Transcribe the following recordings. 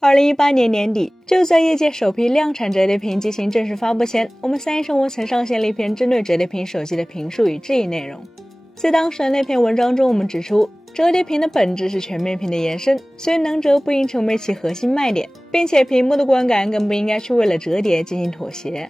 二零一八年年底，就在业界首批量产折叠屏机型正式发布前，我们三一生活曾上线了一篇针对折叠屏手机的评述与质疑内容。在当时的那篇文章中，我们指出，折叠屏的本质是全面屏的延伸，所以能折不应成为其核心卖点，并且屏幕的观感更不应该去为了折叠进行妥协。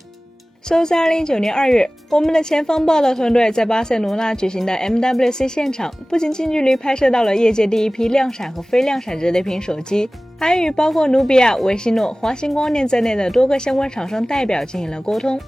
所以在二零一九年二月，我们的前方报道团队在巴塞罗那举行的 MWC 现场，不仅近距离拍摄到了业界第一批量产和非量产折叠屏手机。还与包括努比亚、维希诺、华星光电在内的多个相关厂商代表进行了沟通，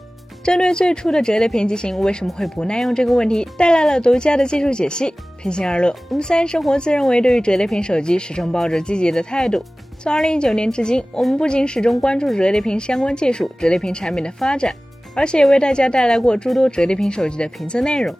针对最初的折叠屏机型为什么会不耐用这个问题，带来了独家的技术解析。平心而论，我们三生活自认为对于折叠屏手机始终抱着积极的态度。从二零一九年至今，我们不仅始终关注折叠屏相关技术、折叠屏产品的发展，而且也为大家带来过诸多折叠屏手机的评测内容。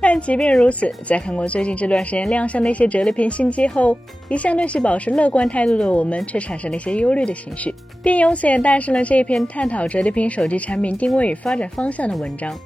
但即便如此，在看过最近这段时间亮相的一些折叠屏新机后，一向对其保持乐观态度的我们，却产生了一些忧虑的情绪，并由此也诞生了这一篇探讨折叠屏手机产品定位与发展方向的文章。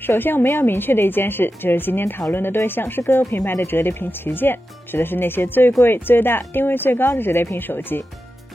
首先，我们要明确的一件事，就是今天讨论的对象是各个品牌的折叠屏旗舰，指的是那些最贵、最大、定位最高的折叠屏手机，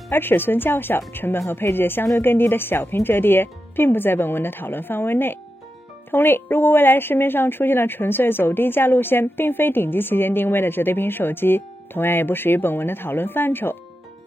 而尺寸较小、成本和配置也相对更低的小屏折叠，并不在本文的讨论范围内。同理，如果未来市面上出现了纯粹走低价路线，并非顶级旗舰定位的折叠屏手机，同样也不属于本文的讨论范畴。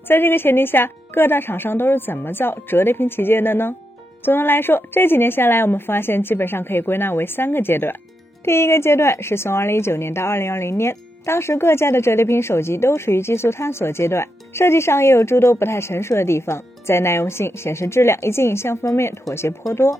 在这个前提下，各大厂商都是怎么造折叠屏旗舰的呢？总的来说，这几年下来，我们发现基本上可以归纳为三个阶段。第一个阶段是从2019年到2020年，当时各家的折叠屏手机都处于技术探索阶段，设计上也有诸多不太成熟的地方，在耐用性、显示质量以及影像方面妥协颇多。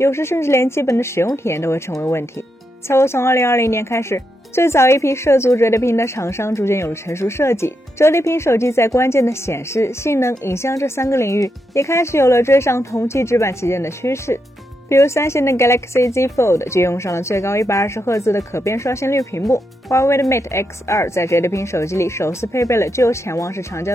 有时甚至连基本的使用体验都会成为问题。此后，从2020年开始，最早一批涉足折叠屏的厂商逐渐有了成熟设计，折叠屏手机在关键的显示、性能、影像这三个领域也开始有了追上同期直板旗舰的趋势。比如三星的 Galaxy Z Fold 就用上了最高120赫兹的可变刷新率屏幕，华为的 Mate X2 在折叠屏手机里首次配备了具有潜望式长焦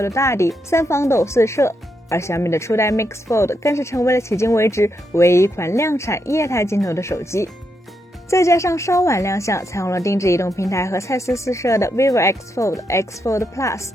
的大底三防抖四摄。而小米的初代 Mix Fold 更是成为了迄今为止唯一一款量产液态镜头的手机。再加上稍晚亮相、采用了定制移动平台和蔡司四摄的 vivo X Fold、X Fold Plus，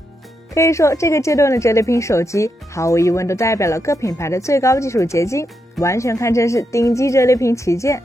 可以说这个阶段的折叠屏手机毫无疑问都代表了各品牌的最高技术结晶，完全堪称是顶级折叠屏旗舰。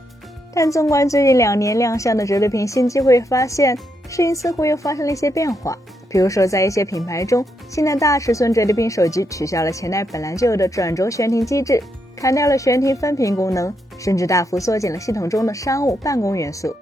但纵观最近两年亮相的折叠屏新机，会发现事情似乎又发生了一些变化。比如说，在一些品牌中，新的大尺寸折叠屏手机取消了前代本来就有的转轴悬停机制，砍掉了悬停分屏功能，甚至大幅缩减了系统中的商务办公元素。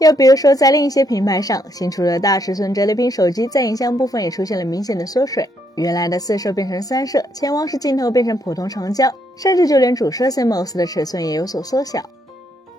又比如说，在另一些品牌上，新出的大尺寸折叠屏手机在影像部分也出现了明显的缩水，原来的四摄变成三摄，潜望式镜头变成普通长焦，甚至就连主摄 CMOS 的尺寸也有所缩小。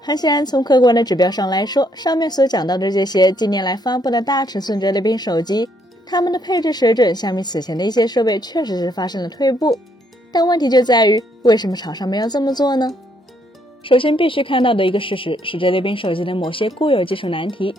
很显然，从客观的指标上来说，上面所讲到的这些近年来发布的大尺寸折叠屏手机，它们的配置水准相比此前的一些设备确实是发生了退步。但问题就在于，为什么厂商们要这么做呢？首先必须看到的一个事实是，折叠屏手机的某些固有技术难题，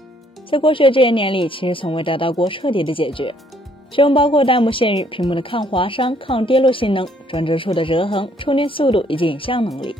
在过去的这些年里，其实从未得到过彻底的解决，其中包括但不限于、屏幕的抗划伤、抗跌落性能、转折处的折痕、充电速度以及影像能力。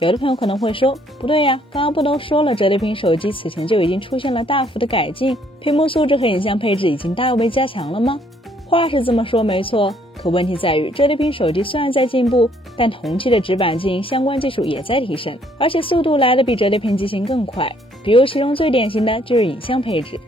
有的朋友可能会说，不对呀，刚刚不都说了，折叠屏手机此前就已经出现了大幅的改进，屏幕素质和影像配置已经大为加强了吗？话是这么说没错，可问题在于，折叠屏手机虽然在进步，但同期的直板经营相关技术也在提升，而且速度来的比折叠屏机型更快。比如其中最典型的就是影像配置，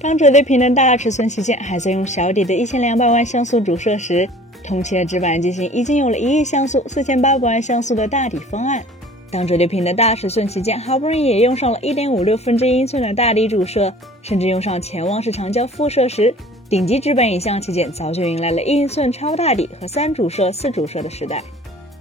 当折叠屏的大尺寸旗舰还在用小底的一千两百万像素主摄时，同期的直板机型已经有了一亿像素、四千八百万像素的大底方案。当折叠屏的大尺寸旗舰好不容易也用上了一点五六分之一英寸的大底主摄，甚至用上潜望式长焦副摄时，顶级直板影像旗舰早就迎来了一英寸超大底和三主摄、四主摄的时代。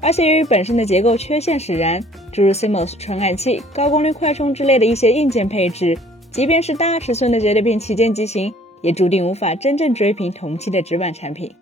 而且由于本身的结构缺陷使然，诸如 CMOS 传感器、高功率快充之类的一些硬件配置，即便是大尺寸的折叠屏旗舰机型，也注定无法真正追平同期的直板产品。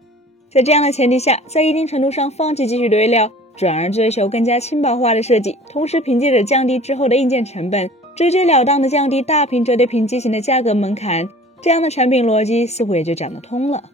在这样的前提下，在一定程度上放弃继续堆料，转而追求更加轻薄化的设计，同时凭借着降低之后的硬件成本，直截了当的降低大屏折叠屏机型的价格门槛，这样的产品逻辑似乎也就讲得通了。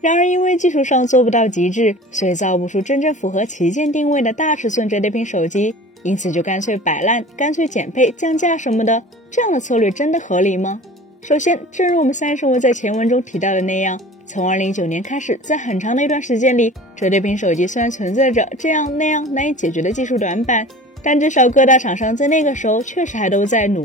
然而，因为技术上做不到极致，所以造不出真正符合旗舰定位的大尺寸折叠屏手机，因此就干脆摆烂，干脆减配降价什么的，这样的策略真的合理吗？首先，正如我们三生活在前文中提到的那样。从二零一九年开始，在很长的一段时间里，折叠屏手机虽然存在着这样那样难以解决的技术短板，但至少各大厂商在那个时候确实还都在努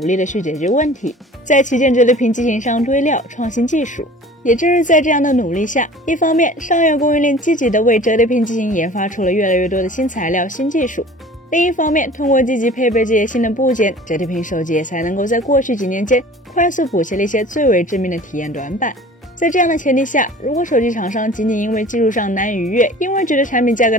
力的去解决问题，在旗舰折叠屏机型上堆料创新技术。也正是在这样的努力下，一方面上游供应链积极的为折叠屏机型研发出了越来越多的新材料、新技术；另一方面，通过积极配备这些新的部件，折叠屏手机也才能够在过去几年间快速补齐了一些最为致命的体验短板。在这样的前提下，如果手机厂商仅仅因为技术上难以逾越，因为觉得产品价格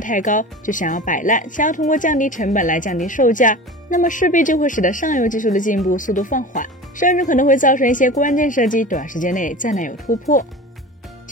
太高，就想要摆烂，想要通过降低成本来降低售价，那么势必就会使得上游技术的进步速度放缓，甚至可能会造成一些关键设计短时间内再难有突破。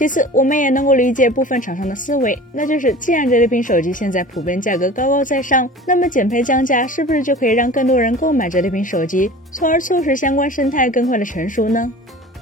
其次，我们也能够理解部分厂商的思维，那就是既然折叠屏手机现在普遍价格高高在上，那么减配降价是不是就可以让更多人购买折叠屏手机，从而促使相关生态更快的成熟呢？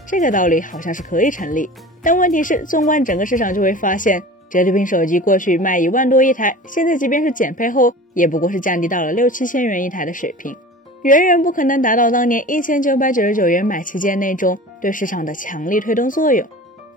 这个道理好像是可以成立，但问题是，纵观整个市场就会发现，折叠屏手机过去卖一万多一台，现在即便是减配后，也不过是降低到了六七千元一台的水平，远远不可能达到当年一千九百九十九元买旗舰那种对市场的强力推动作用。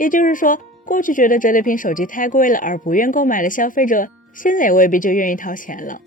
也就是说，过去觉得折叠屏手机太贵了而不愿购买的消费者，现在也未必就愿意掏钱了。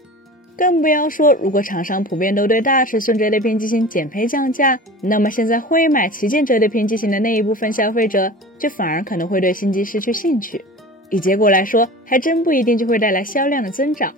更不要说，如果厂商普遍都对大尺寸折叠屏机型减配降价，那么现在会买旗舰折叠屏机型的那一部分消费者，就反而可能会对新机失去兴趣。以结果来说，还真不一定就会带来销量的增长。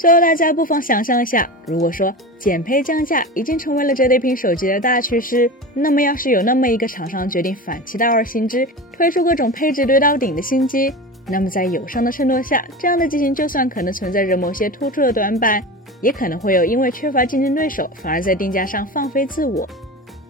最后，大家不妨想象一下，如果说减配降价已经成为了折叠屏手机的大趋势，那么要是有那么一个厂商决定反其道而行之，推出各种配置堆到顶的新机，那么在友商的衬托下，这样的机型就算可能存在着某些突出的短板。也可能会有因为缺乏竞争对手，反而在定价上放飞自我，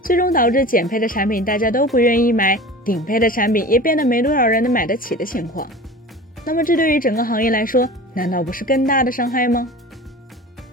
最终导致减配的产品大家都不愿意买，顶配的产品也变得没多少人能买得起的情况。那么这对于整个行业来说，难道不是更大的伤害吗？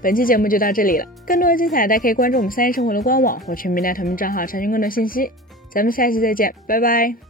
本期节目就到这里了，更多的精彩大家可以关注我们三一生活的官网或全民大团名账号查询更多信息。咱们下期再见，拜拜。